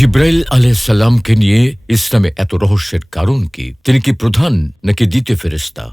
জিব্রাইল আলাইসাল্লামকে নিয়ে ইসলামে এত রহস্যের কারণ কি? তিনি কি প্রধান নাকি দ্বিতীয় ফেরেস্তা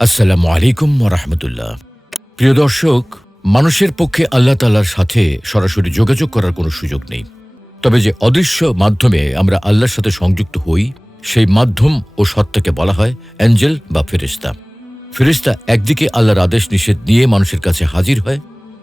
আসসালামু আলাইকুম রহমতুল্লাহ। প্রিয় দর্শক, মানুষের পক্ষে আল্লাহ তাল্লার সাথে সরাসরি যোগাযোগ করার কোনো সুযোগ নেই। তবে যে অদৃশ্য মাধ্যমে আমরা আল্লাহর সাথে সংযুক্ত হই, সেই মাধ্যম ও সত্তাকে বলা হয় অ্যাঞ্জেল বা ফেরিস্তা ফেরিস্তা একদিকে আল্লাহর আদেশ নিষেধ নিয়ে মানুষের কাছে হাজির হয়,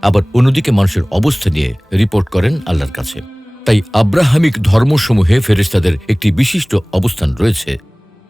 আবার অন্যদিকে মানুষের অবস্থা নিয়ে রিপোর্ট করেন আল্লাহর কাছে। তাই আব্রাহামিক ধর্মসমূহে ফেরিস্তাদের একটি বিশিষ্ট অবস্থান রয়েছে,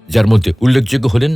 যার মধ্যে উল্লেখযোগ্য হলেন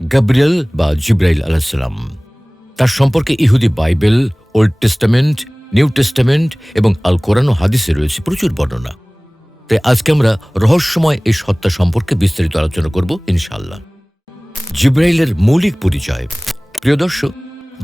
গাব্রিয়েল বা জিব্রাইল আলাহিসাল্লাম তার সম্পর্কে ইহুদি Bible, old testament, new testament এবং আল কোরআন হাদিসে রয়েছে প্রচুর বর্ণনা। তাই আজকে আমরা রহস্যময় এই সত্তা সম্পর্কে বিস্তারিত আলোচনা করব ইনশাল্লাহ জিব্রাইলের মৌলিক পরিচয়। প্রিয় দর্শক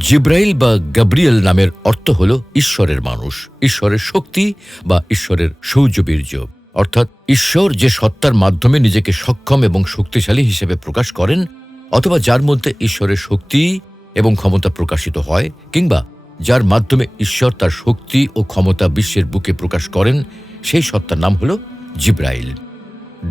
জিব্রাইল বা গাব্রিয়েল নামের অর্থ হল ঈশ্বরের মানুষ, ঈশ্বরের শক্তি বা ঈশ্বরের সৌর্যবীর্য অর্থাৎ ঈশ্বর যে সত্তার মাধ্যমে নিজেকে সক্ষম এবং শক্তিশালী হিসেবে প্রকাশ করেন, অথবা যার মধ্যে ঈশ্বরের শক্তি এবং ক্ষমতা প্রকাশিত হয়, কিংবা যার মাধ্যমে ঈশ্বর তার শক্তি ও ক্ষমতা বিশ্বের বুকে প্রকাশ করেন, সেই সত্তার নাম হল জিব্রাইল।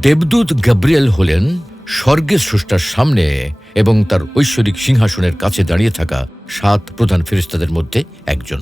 দেবদূত গাব্রিয়েল হলেন স্বর্গের স্রষ্টার সামনে এবং তার ঐশ্বরিক সিংহাসনের কাছে দাঁড়িয়ে থাকা সাত প্রধান ফেরিস্তাদের মধ্যে একজন।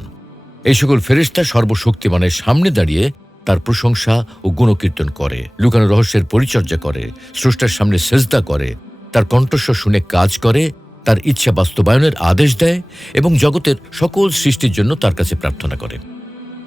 এই সকল ফেরিস্তা সর্বশক্তিমানের সামনে দাঁড়িয়ে তার প্রশংসা ও গুণকীর্তন করে, লুকানো রহস্যের পরিচর্যা করে, স্রষ্টার সামনে সেজদা করে, তার কণ্ঠস্বর শুনে কাজ করে, তার ইচ্ছা বাস্তবায়নের আদেশ দেয় এবং জগতের সকল সৃষ্টির জন্য তার কাছে প্রার্থনা করে।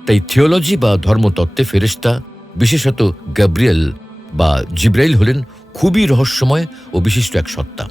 তাই থিওলজি বা ধর্মতত্ত্বে ফেরিস্তা বিশেষত গ্যাব্রিয়েল বা জিব্রাইল হলেন খুবই রহস্যময় ও বিশিষ্ট এক সত্তা।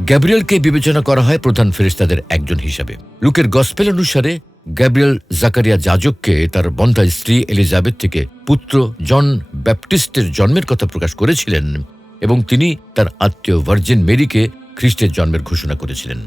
গ্যাব্রিয়েলকে বিবেচনা করা হয় প্রধান ফেরিস্তাদের একজন হিসাবে। লুকের গসপেল অনুসারে, গ্যাব্রিয়েল জাকারিয়া যাজককে তার বন্ধা স্ত্রী এলিজাবেথ থেকে পুত্র জন ব্যাপটিস্টের জন্মের কথা প্রকাশ করেছিলেন এবং তিনি তার আত্মীয় ভার্জিন মেরিকে খ্রিস্টের জন্মের ঘোষণা করেছিলেন।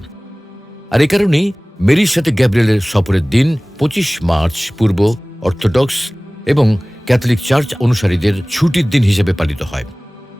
আর এ কারণেই মেরির সাথে গ্যাব্রিয়েলের সফরের দিন পঁচিশ মার্চ পূর্ব অর্থোডক্স এবং ক্যাথলিক চার্চ অনুসারীদের ছুটির দিন হিসেবে পালিত হয়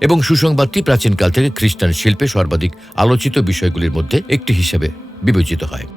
এবং সুসংবাদটি প্রাচীনকাল থেকে খ্রিস্টান শিল্পে সর্বাধিক আলোচিত বিষয়গুলির মধ্যে একটি হিসেবে বিবেচিত হয়,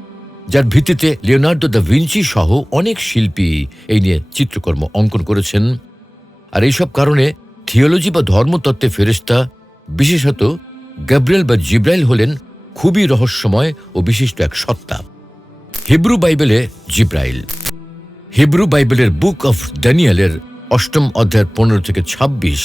যার ভিত্তিতে লিওনার্দো দ্য ভিঞ্চি সহ অনেক শিল্পী এই নিয়ে চিত্রকর্ম অঙ্কন করেছেন। আর এইসব কারণে থিওলজি বা ধর্মতত্ত্বে ফেরিস্তা বিশেষত গ্যাব্রিয়েল বা জিব্রাইল হলেন খুবই রহস্যময় ও বিশিষ্ট এক সত্তা। হিব্রু বাইবেলে জিব্রাইল। হিব্রু বাইবেলের বুক অফ ড্যানিয়েলের অষ্টম অধ্যায়ের পনেরো থেকে ২৬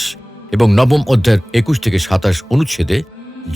এবং নবম অধ্যায়ের একুশ থেকে সাতাশ অনুচ্ছেদে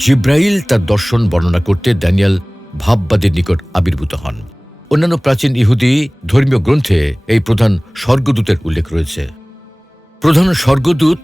জিব্রাইল তার দর্শন বর্ণনা করতে ড্যানিয়েল ভাববাদের নিকট আবির্ভূত হন। অন্যান্য প্রাচীন ইহুদি ধর্মীয় গ্রন্থে এই প্রধান স্বর্গদূতের উল্লেখ রয়েছে। প্রধান স্বর্গদূত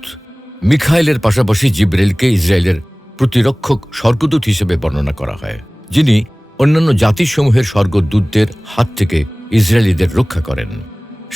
মিখাইলের পাশাপাশি জিব্রাইলকে ইসরায়েলের প্রতিরক্ষক স্বর্গদূত হিসেবে বর্ণনা করা হয়, যিনি অন্যান্য জাতিসমূহের স্বর্গদূতদের হাত থেকে ইসরায়েলিদের রক্ষা করেন।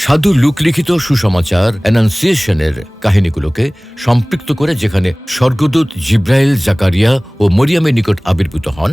সাধু লুক লিখিত সুসমাচার অ্যানাউন্সিয়েশনের কাহিনীগুলোকে সম্পৃক্ত করে যেখানে স্বর্গদূত জিব্রাইল জাকারিয়া ও মরিয়ামের নিকট আবির্ভূত হন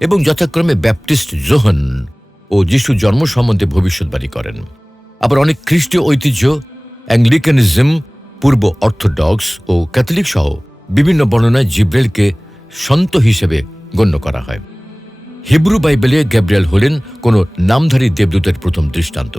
এবং যথাক্রমে ব্যাপটিস্ট জোহন ও যিশু জন্ম সম্বন্ধে ভবিষ্যৎবাণী করেন। আবার অনেক খ্রিস্টীয় ঐতিহ্য, অ্যাংলিকানিজম, পূর্ব অর্থোডক্স ও ক্যাথলিক সহ বিভিন্ন বর্ণনায় জিব্রেলকে সন্ত হিসেবে গণ্য করা হয়। হিব্রু বাইবেলে গ্যাব্রিয়াল হলেন কোনো নামধারী দেবদূতের প্রথম দৃষ্টান্ত।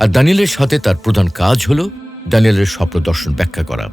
আর দানিয়েলের সাথে তার প্রধান কাজ হল দানিয়েলের স্বপ্ন দর্শন ব্যাখ্যা করা।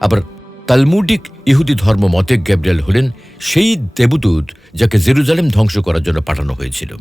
আবার তালমুডিক ইহুদি ধর্ম মতে গ্যাব্রিয়াল হলেন সেই দেবদূত যাকে জেরুজালেম ধ্বংস করার জন্য পাঠানো হয়েছিল।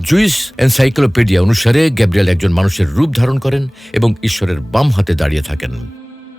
জুইস এনসাইক্লোপিডিয়া অনুসারে গ্যাব্রিয়াল একজন মানুষের রূপ ধারণ করেন এবং ঈশ্বরের বাম হাতে দাঁড়িয়ে থাকেন।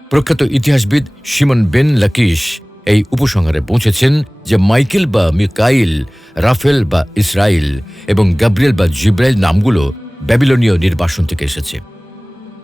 প্রখ্যাত ইতিহাসবিদ সিমন বেন লাকিশ এই উপসংহারে পৌঁছেছেন যে মাইকেল বা মিকাইল, রাফেল বা ইসরায়েল এবং গাব্রিয়েল বা জিব্রাইল নামগুলো ব্যাবিলনীয় নির্বাসন থেকে এসেছে।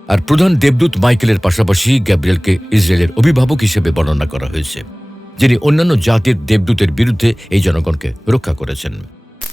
আর প্রধান দেবদূত মাইকেলের পাশাপাশি গ্যাব্রিয়েলকে ইসরায়েলের অভিভাবক হিসেবে বর্ণনা করা হয়েছে, যিনি অন্যান্য জাতির দেবদূতের বিরুদ্ধে এই জনগণকে রক্ষা করেছেন।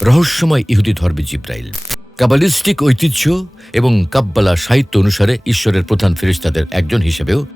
রহস্যময় ইহুদি ধর্মে জিব্রাইল। কাবালিস্টিক ঐতিহ্য এবং কাব্বালা সাহিত্য অনুসারে ঈশ্বরের প্রধান ফেরিস্তাদের একজন হিসেবেও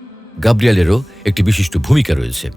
গাব্রিয়ালেরও একটি বিশিষ্ট ভূমিকা রয়েছে।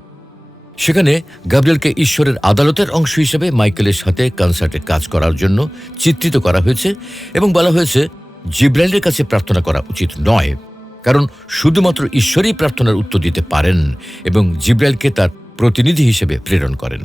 সেখানে গাব্রিয়েলকে ঈশ্বরের আদালতের অংশ হিসেবে মাইকেলের সাথে কনসার্টে কাজ করার জন্য চিত্রিত করা হয়েছে এবং বলা হয়েছে, জিব্রাইলের কাছে প্রার্থনা করা উচিত নয়, কারণ শুধুমাত্র ঈশ্বরই প্রার্থনার উত্তর দিতে পারেন এবং জিব্রাইলকে তার প্রতিনিধি হিসেবে প্রেরণ করেন।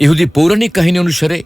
ইহুদি পৌরাণিক কাহিনী অনুসারে,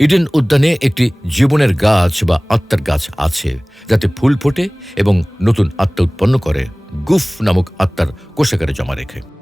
ইডেন উদ্যানে একটি জীবনের গাছ বা আত্মার গাছ আছে, যাতে ফুল ফোটে এবং নতুন আত্মা উৎপন্ন করে, গুফ নামক আত্মার কোষাগারে জমা রেখে।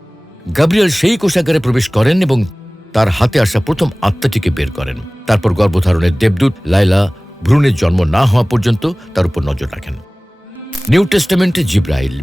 গাব্রিয়েল সেই কোষাগারে প্রবেশ করেন এবং তার হাতে আসা প্রথম আত্মাটিকে বের করেন। তারপর গর্ভধারণের দেবদূত লাইলা ভ্রূণের জন্ম না হওয়া পর্যন্ত তার উপর নজর রাখেন। নিউ টেস্টামেন্টে জিব্রাইল।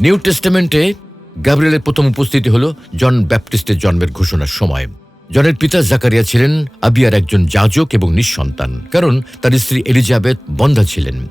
নিউ টেস্টামেন্টে গাব্রিয়েলের প্রথম উপস্থিতি হল জন ব্যাপটিস্টের জন্মের ঘোষণার সময়। জনের পিতা জাকারিয়া ছিলেন, আবিয়ার একজন যাজক এবং নিঃসন্তান। কারণ তার স্ত্রী এলিজাবেথ বন্ধা ছিলেন।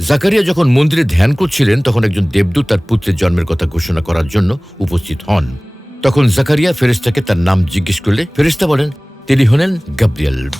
জাকারিয়া যখন মন্দিরে ধ্যান করছিলেন, তখন একজন দেবদূত তার পুত্রের জন্মের কথা ঘোষণা করার জন্য উপস্থিত হন। তখন জাকারিয়া ফেরেস্তাকে তার নাম জিজ্ঞেস করলে ফেরেস্তা বলেন, তিনি হলেন গাব্রিয়েল।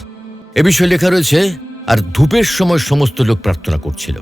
এ বিষয়ে লেখা রয়েছে, আর ধূপের সময় সমস্ত লোক প্রার্থনা করছিল।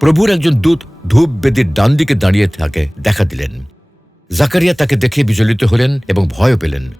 প্রভুর একজন দূত ধূপ বেদির ডান দিকে দাঁড়িয়ে থাকে দেখা দিলেন। জাকারিয়া তাকে দেখে বিচলিত হলেন এবং ভয়ও পেলেন।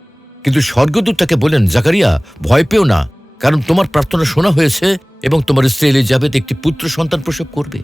কিন্তু স্বর্গদূত তাকে বলেন জাকারিয়া, ভয় পেও না। কারণ তোমার প্রার্থনা শোনা হয়েছে এবং তোমার স্ত্রী এলিজাবেথ একটি পুত্র সন্তান প্রসব করবে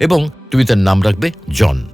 এবং তুমি তার নাম রাখবে জন।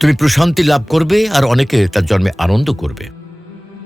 তুমি প্রশান্তি লাভ করবে আর অনেকে তার জন্মে আনন্দ করবে।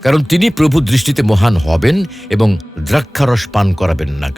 কারণ তিনি প্রভু দৃষ্টিতে মহান হবেন এবং দ্রাক্ষারস পান করাবেন না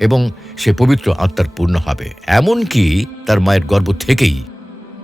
এবং সে পবিত্র আত্মার পূর্ণ হবে। এমনকি তার মায়ের গর্ভ থেকেই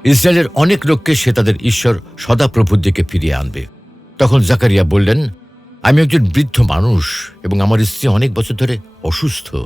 ইসরায়েলের অনেক লোককে সে তাদের ঈশ্বর সদাপ্রভুর দিকে ফিরিয়ে আনবে। তখন জাকারিয়া বললেন আমি একজন বৃদ্ধ মানুষ এবং আমার স্ত্রী অনেক বছর ধরে অসুস্থ।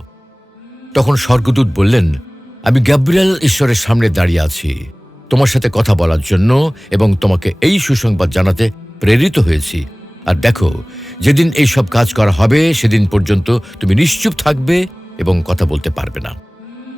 তখন স্বর্গদূত বললেন, আমি গ্যাব্রিয়েল ঈশ্বরের সামনে দাঁড়িয়ে আছি। তোমার সাথে কথা বলার জন্য এবং তোমাকে এই সুসংবাদ জানাতে প্রেরিত হয়েছি। আর দেখো, যেদিন এই সব কাজ করা হবে, সেদিন পর্যন্ত তুমি নিশ্চুপ থাকবে এবং কথা বলতে পারবে না।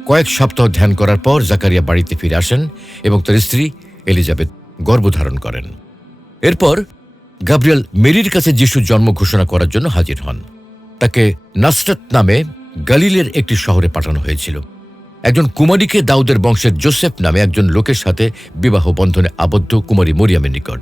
কয়েক সপ্তাহ ধ্যান করার পর জাকারিয়া বাড়িতে ফিরে আসেন এবং তার স্ত্রী এলিজাবেথ গর্ভধারণ করেন। এরপর গাব্রিয়েল মেরির কাছে যিশুর জন্ম ঘোষণা করার জন্য হাজির হন। তাকে নাসরাত নামে গালিলের একটি শহরে পাঠানো হয়েছিল। একজন কুমারীকে দাউদের বংশের জোসেফ নামে একজন লোকের সাথে বিবাহ বন্ধনে আবদ্ধ কুমারী মরিয়ামের নিকট।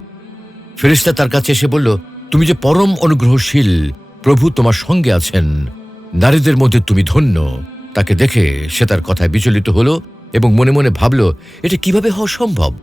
ফেরিস্তা তার কাছে এসে বলল, তুমি যে পরম অনুগ্রহশীল, প্রভু তোমার সঙ্গে আছেন। নারীদের মধ্যে তুমি ধন্য। তাকে দেখে সে তার কথায় বিচলিত হল এবং মনে মনে ভাবল, এটা কীভাবে হওয়া সম্ভব?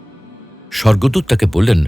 স্বর্গদূত তাকে বললেন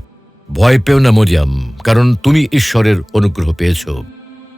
ভয় পেও না, মরিয়াম, কারণ তুমি ঈশ্বরের অনুগ্রহ পেয়েছ।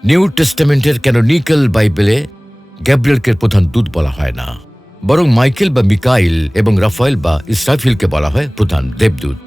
নিউ টেস্টামেন্টের কেন নিকেল বাইবেলে গ্যাব্রিয়েলকে প্রধান দূত বলা হয় না। বরং মাইকেল বা মিকাইল এবং রাফায়েল বা ইসরাফিলকে বলা হয় প্রধান দেবদূত।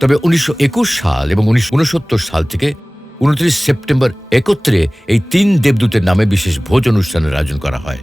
তবে উনিশশো একুশ সাল এবং উনিশশো উনসত্তর সাল থেকে উনত্রিশ সেপ্টেম্বর একত্রে এই তিন দেবদূতের নামে বিশেষ ভোজ অনুষ্ঠানের আয়োজন করা হয়,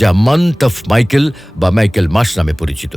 যা মান্থ অফ মাইকেল বা মাইকেল মাস নামে পরিচিত,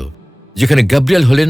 যেখানে গাব্রিয়াল হলেন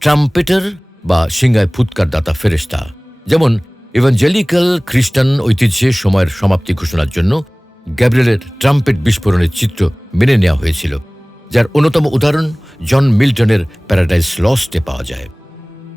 ট্রাম্পেটার বা সিংহায় ফুৎকার দাতা ফেরেস্তা যেমন ইভাঞ্জেলিক্যাল খ্রিস্টান ঐতিহ্যে সময়ের সমাপ্তি ঘোষণার জন্য গ্যাব্রিয়েলের ট্রাম্পেট বিস্ফোরণের চিত্র মেনে নেওয়া হয়েছিল, যার অন্যতম উদাহরণ জন মিল্টনের প্যারাডাইস লস্টে পাওয়া যায়।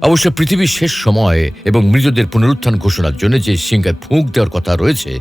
অবশ্য পৃথিবীর শেষ সময়ে এবং মৃতদের পুনরুত্থান ঘোষণার জন্য যে সিংহায় ফুঁক দেওয়ার কথা রয়েছে,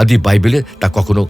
আদি বাইবেলে তা কখনো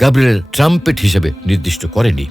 গাব্রিয়েলের ট্রাম্পেট হিসেবে নির্দিষ্ট করেনি।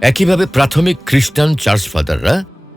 একইভাবে প্রাথমিক খ্রিস্টান চার্চ ফাদাররা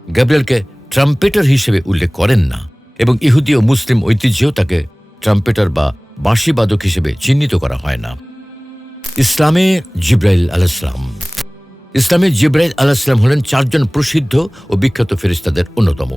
গ্যাব্রিয়েলকে ট্রাম্পেটার হিসেবে উল্লেখ করেন না এবং ইহুদি ও মুসলিম ঐতিহ্যেও তাকে ট্রাম্পেটার বা বাঁশিবাদক হিসেবে চিহ্নিত করা হয় না। ইসলামে জিব্রাইল আলাইসলাম ইসলামে জিব্রাইল আলাইসলাম হলেন চারজন প্রসিদ্ধ ও বিখ্যাত ফেরিস্তাদের অন্যতম।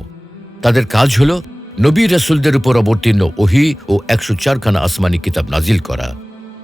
তাদের কাজ হল নবী রাসুলদের উপর অবতীর্ণ ওহি ও একশো চারখানা আসমানি কিতাব নাজিল করা।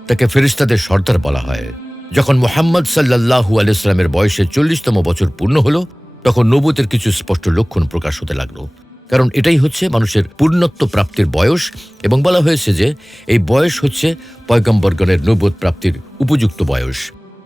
তাকে ফেরিস্তাদের সর্দার বলা হয়। যখন মোহাম্মদ সাল্লাহু আলাইস্লামের বয়সে চল্লিশতম বছর পূর্ণ হল তখন নবুতের কিছু স্পষ্ট লক্ষণ প্রকাশ হতে লাগল। কারণ এটাই হচ্ছে মানুষের পূর্ণত্ব প্রাপ্তির বয়স এবং বলা হয়েছে যে এই বয়স হচ্ছে পয়গম্বরগণের নবুত প্রাপ্তির উপযুক্ত বয়স।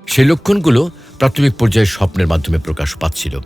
সেই লক্ষণগুলো প্রাথমিক পর্যায়ে স্বপ্নের মাধ্যমে প্রকাশ পাচ্ছিল।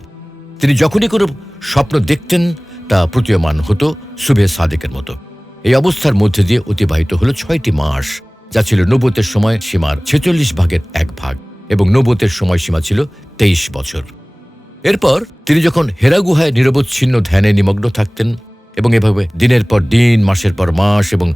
তিনি যখনই কোনো স্বপ্ন দেখতেন, তা প্রতীয়মান হতো শুভে সাদেকের মতো। এই অবস্থার মধ্যে দিয়ে অতিবাহিত হলো ছয়টি মাস, যা ছিল নবতের সময় সীমার ছেচল্লিশ ভাগের এক ভাগ এবং নবতের সময়সীমা ছিল তেইশ বছর। এরপর তিনি যখন হেরা গুহায় নিরবচ্ছিন্ন ধ্যানে নিমগ্ন থাকতেন এবং এভাবে দিনের পর দিন, মাসের পর মাস এবং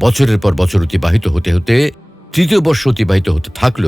বছরের পর বছর অতিবাহিত হতে হতে, তৃতীয় বর্ষ অতিবাহিত হতে থাকল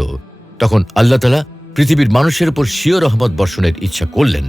তখন আল্লাহ তালা পৃথিবীর মানুষের উপর শিও রহমত বর্ষণের ইচ্ছা করলেন।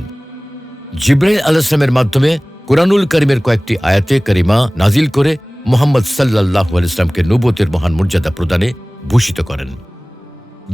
জিব্রাইল আলাইসলামের মাধ্যমে কোরআনুল করিমের কয়েকটি আয়াতে করিমা নাজিল করে মোহাম্মদ সাল্লাহ আলাইসলামকে নবতের মহান মর্যাদা প্রদানে ভূষিত করেন।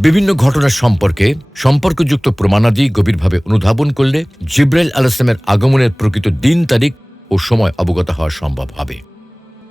বিভিন্ন ঘটনার সম্পর্কে সম্পর্কযুক্ত প্রমাণাদি গভীরভাবে অনুধাবন করলে জিব্রাইল আলাইসলামের আগমনের প্রকৃত দিন, তারিখ ও সময় অবগত হওয়া সম্ভব হবে।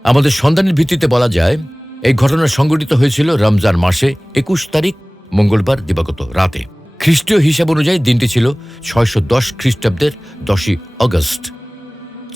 আমাদের সন্ধানের ভিত্তিতে বলা যায়, এই ঘটনা সংঘটিত হয়েছিল রমজান মাসে একুশ তারিখ, মঙ্গলবার দিবাগত রাতে। খ্রিস্টীয় হিসাব অনুযায়ী দিনটি ছিল ছয়শো দশ খ্রিস্টাব্দের দশই অগস্ট।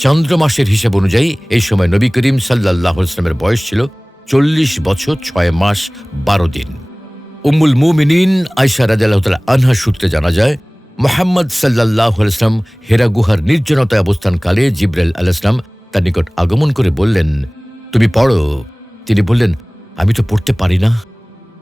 চন্দ্র মাসের হিসাব অনুযায়ী এই সময় নবী করিম সাল্লাহ ইসলামের বয়স ছিল চল্লিশ বছর ছয় মাস বারো দিন। উম্মুল মুমিনিন আয়সা রাজাল্লাহ আনহা সূত্রে জানা যায়, মোহাম্মদ সাল্লাহ ইসলাম হেরা গুহার নির্জনতায় অবস্থানকালে জিব্রাইল আল ইসলাম তার নিকট আগমন করে বললেন, তুমি পড়ো। তিনি বললেন, আমি তো পড়তে পারি না।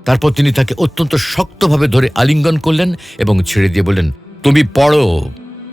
তারপর তিনি তাকে অত্যন্ত শক্তভাবে ধরে আলিঙ্গন করলেন এবং ছেড়ে দিয়ে বললেন, তুমি পড়ো।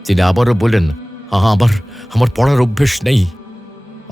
তিনি আবারও বললেন, আহা, আমার আমার পড়ার অভ্যেস নেই।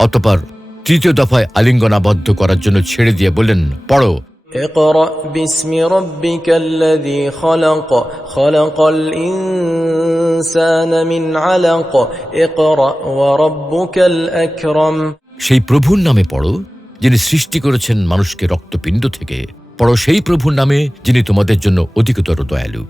অতপর তৃতীয় দফায় আলিঙ্গন আবদ্ধ করার জন্য ছেড়ে দিয়ে বললেন, পড়ো। اقرأ باسم ربك الذي خلق خلق الإنسان من علق اقرأ وربك الأكرم সেই প্রভুর নামে পড়ো যিনি সৃষ্টি করেছেন মানুষকে রক্তপিণ্ড থেকে পড়ো সেই প্রভুর নামে যিনি তোমাদের জন্য অধিকতর দয়ালু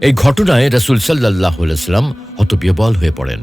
এই ঘটনায় রাসুল সাল্লাহ সাল্লাম হতবিহবল হয়ে পড়েন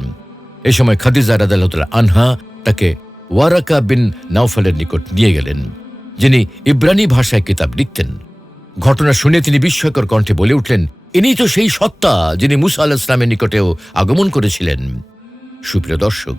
এই সময় খাদিজা রাদাল্লাহ আনহা তাকে ওয়ারাকা বিন নাওফালের নিকট নিয়ে গেলেন যিনি ইব্রানি ভাষায় কিতাব লিখতেন। ঘটনা শুনে তিনি বিস্ময়কর কণ্ঠে বলে উঠলেন, ইনি তো সেই সত্তা যিনি মুসা আল ইসলামের নিকটেও আগমন করেছিলেন। সুপ্রিয় দর্শক,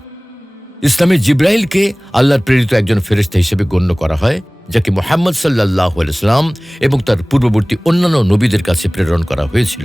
ইসলামের জিব্রাইলকে আল্লাহর প্রেরিত একজন ফেরেস্তা হিসেবে গণ্য করা হয়, যাকে মোহাম্মদ সাল্লাহ ইসলাম এবং তার পূর্ববর্তী অন্যান্য নবীদের কাছে প্রেরণ করা হয়েছিল।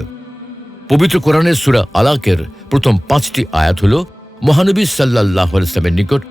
পবিত্র কোরআনের সুরা আলাকের প্রথম পাঁচটি আয়াত হল, মহানবী সাল্লাহ ইসলামের নিকট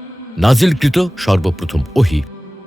নাজিলকৃত সর্বপ্রথম ওহি।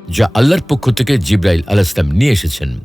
যা আল্লাহর পক্ষ থেকে জিব্রাইল আল ইসলাম নিয়ে এসেছেন।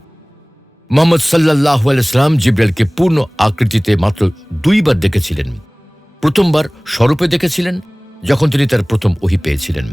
মোহাম্মদ সাল্লাহ ইসলাম জিব্রাইলকে পূর্ণ আকৃতিতে মাত্র দুইবার দেখেছিলেন। প্রথমবার স্বরূপে দেখেছিলেন, যখন তিনি তার প্রথম ওহি পেয়েছিলেন।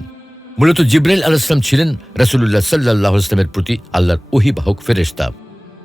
মূলত জিব্রাইল আল ইসলাম ছিলেন রাসুল্লাহ সাল্লাহ ইসলামের প্রতি আল্লাহর ওহিবাহক ফেরেস্তা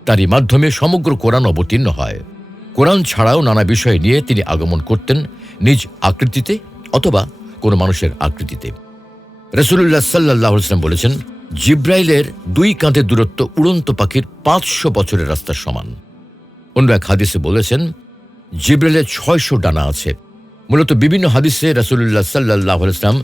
তারই মাধ্যমে সমগ্র কোরআন অবতীর্ণ হয়। কোরআন ছাড়াও নানা বিষয় নিয়ে তিনি আগমন করতেন নিজ আকৃতিতে অথবা কোনো মানুষের আকৃতিতে। রসুল্লাহ সাল্লাহ ইসলাম বলেছেন, জিব্রাইলের দুই কাঁধের দূরত্ব উড়ন্ত পাখির পাঁচশো বছরের রাস্তার সমান। অন্য এক হাদিসে বলেছেন, জিব্রাইলের ছয়শো ডানা আছে। মূলত বিভিন্ন হাদিসে রাসুল্লাহ সাল্লাহ ইসলাম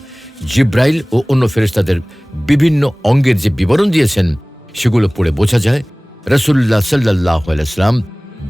জিব্রাইল ও অন্য ফেরেস্তাদের বিভিন্ন অঙ্গের যে বিবরণ দিয়েছেন, সেগুলো পড়ে বোঝা যায় রসুল্লাহ সাল্লাহ ইসলাম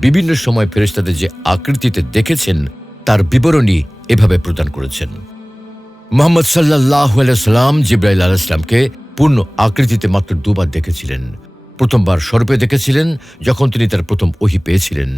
বিভিন্ন সময় ফেরেস্তাদের যে আকৃতিতে দেখেছেন, তার বিবরণী এভাবে প্রদান করেছেন। মোহাম্মদ সাল্লাহ সাল্লাম জিব্রাইল আল ইসলামকে পূর্ণ আকৃতিতে মাত্র দুবার দেখেছিলেন। প্রথমবার স্বরূপে দেখেছিলেন, যখন তিনি তার প্রথম ওহি পেয়েছিলেন।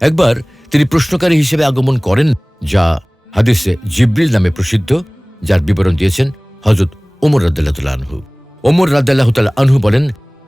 একবার তিনি প্রশ্নকারী হিসেবে আগমন করেন, যা হাদিসে জিব্রিল নামে প্রসিদ্ধ, যার বিবরণ দিয়েছেন হজরত ওমর রাদ্দাল্লাহ আনহু। ওমর রাদ্দাল্লাহ তাল আনহু বলেন,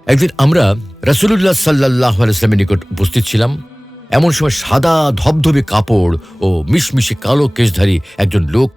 একদিন আমরা রাসুলুল্লাহ সাল্লাহ আলাইসলামের নিকট উপস্থিত ছিলাম। এমন সময় সাদা ধবধবে কাপড় ও মিশমিশে কালো কেশধারী একজন লোক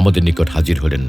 আমাদের নিকট হাজির হলেন।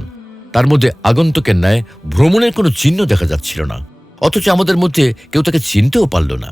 তার মধ্যে আগন্তুকের ন্যায় ভ্রমণের কোনো চিহ্ন দেখা যাচ্ছিল না, অথচ আমাদের মধ্যে কেউ তাকে চিনতেও পারল না।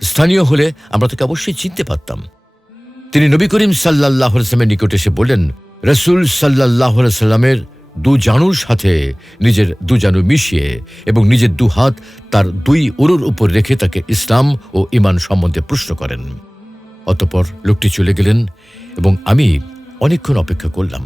স্থানীয় হলে আমরা তাকে অবশ্যই চিনতে পারতাম। তিনি নবী করিম সাল্লাহ সাল্লামের নিকট এসে বললেন, রসুল সাল্লাহ সাল্লামের দু জানুর সাথে নিজের দু জানু মিশিয়ে এবং নিজের দু হাত তার দুই উরুর উপর রেখে তাকে ইসলাম ও ইমান সম্বন্ধে প্রশ্ন করেন। অতপর লোকটি চলে গেলেন এবং আমি অনেকক্ষণ অপেক্ষা করলাম।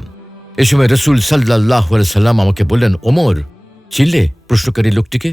এ সময় রসুল সাল্লাহ সাল্লাম আমাকে বললেন, ওমর, চিল্লে প্রশ্নকারী লোকটিকে?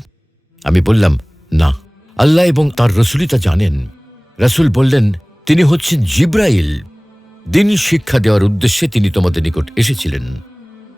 আমি বললাম, না। আল্লাহ এবং তার রসুলই তা জানেন। রসুল বললেন, তিনি হচ্ছেন জিব্রাইল। দিন শিক্ষা দেওয়ার উদ্দেশ্যে তিনি তোমাদের নিকট এসেছিলেন।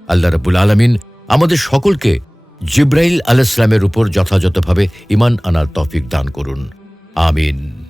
আল্লাহ রাবুল আলমিন আমাদের সকলকে জিব্রাইল আলাইসলামের উপর যথাযথভাবে ইমান আনার তফিক দান করুন। আমিন।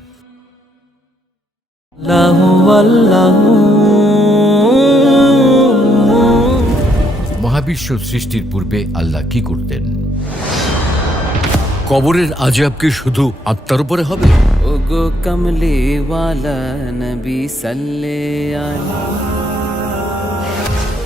লাহু মহাবিশ্ব সৃষ্টির পূর্বে আল্লাহ কি করতেন? কবরের আজাব কি শুধু আত্মার উপরে হবে? ওগো কমলে ওয়ালা নবী সাল্লে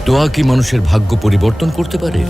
দোয়া কি মানুষের ভাগ্য পরিবর্তন করতে পারে?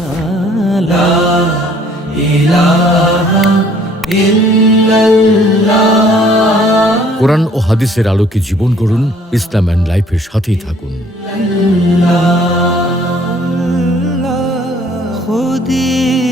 কোরআন ও হাদিসের আলোকে জীবন করুন ইসলাম অ্যান্ড লাইফের সাথেই থাকুন।